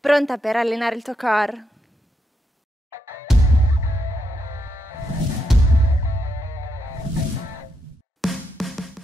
Pronta per allenare il tuo core?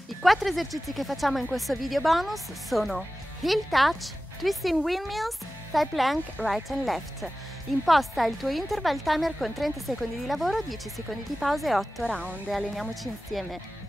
I quattro esercizi che facciamo in questo video bonus sono Heel Touch, Twisting Windmills, Thigh Plank, Right and Left. Imposta il tuo interval timer con 30 secondi di lavoro, 10 secondi di pausa e 8 round. Alleniamoci insieme.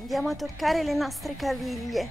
Andiamo a toccare le nostre caviglie.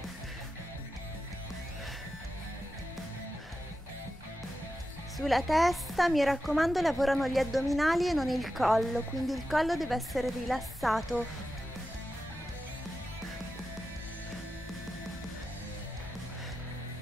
Sulla testa, mi raccomando, lavorano gli addominali e non il collo, quindi il collo deve essere rilassato.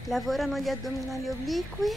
Lavorano gli addominali obliqui,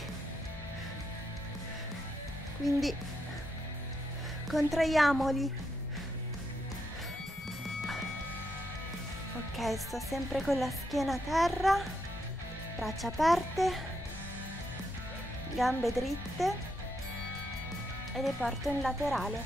quindi contraiamoli ok sto sempre con la schiena a terra braccia aperte gambe dritte e le porto in laterale.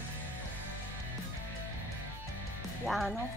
Piano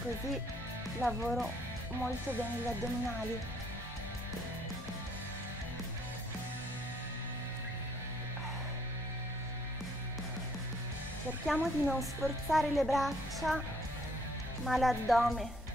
così lavoro molto bene gli addominali. Cerchiamo di non sforzare le braccia ma l'addome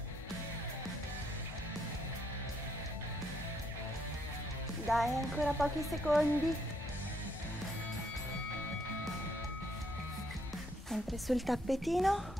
Dai, ancora pochi secondi. Sempre sul tappetino.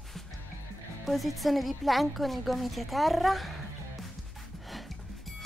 Posizione di plank con i gomiti a terra.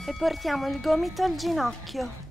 E portiamo il gomito al ginocchio.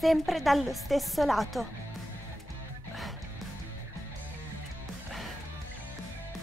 Sempre dallo stesso lato.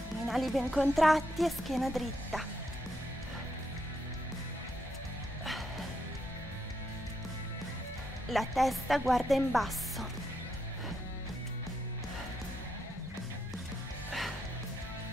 Addominali ben contratti e schiena dritta. La testa guarda in basso.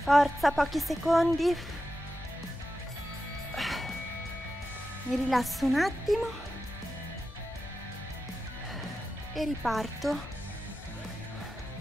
Forza, pochi secondi. Mi rilasso un attimo e riparto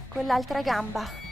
con l'altra gamba.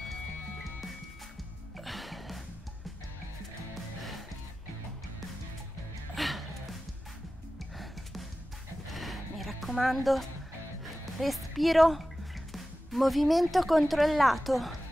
Raccomando, respiro, movimento controllato.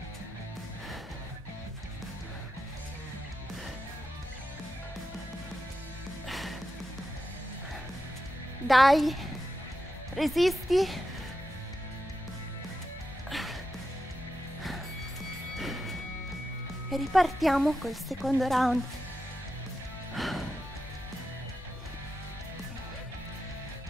Dai, resisti. E ripartiamo col secondo round.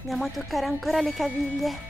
Andiamo a toccare ancora le caviglie.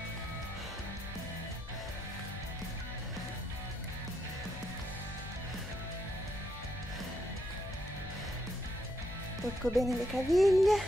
Tocco bene le caviglie.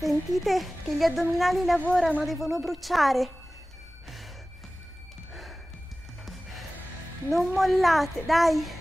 Sentite che gli addominali lavorano, devono bruciare. Non mollate, dai.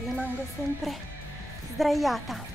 Rimango sempre sdraiata.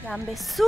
Gambe su.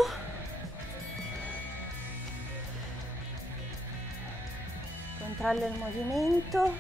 Controllo il movimento.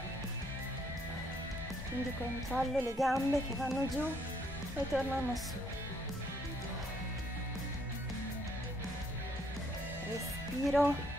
Quindi controllo le gambe che vanno giù e tornano su. Respiro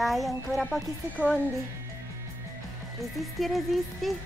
Dai, ancora pochi secondi. Resisti, resisti.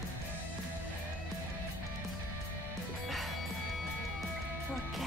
Ok.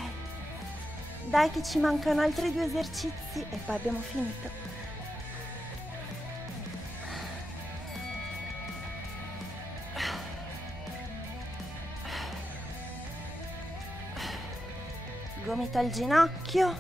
Dai che ci mancano altri due esercizi e poi abbiamo finito. Gomito al ginocchio.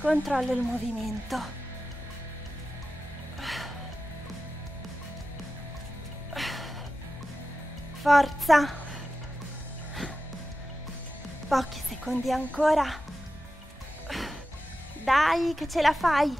Controllo il movimento. Forza. Pochi secondi ancora. Dai che ce la fai.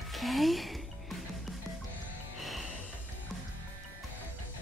Ok.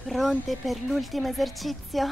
Pronte per l'ultimo esercizio?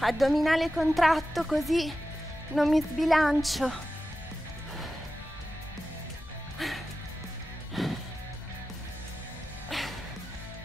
Addominale contratto così non mi sbilancio.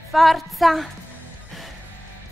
Forza!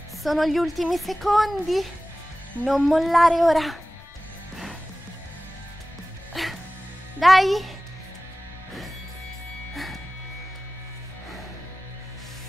Sono gli ultimi secondi. Non mollare ora. Dai!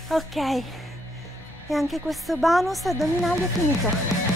Ok. E anche questo bonus addominali è finito.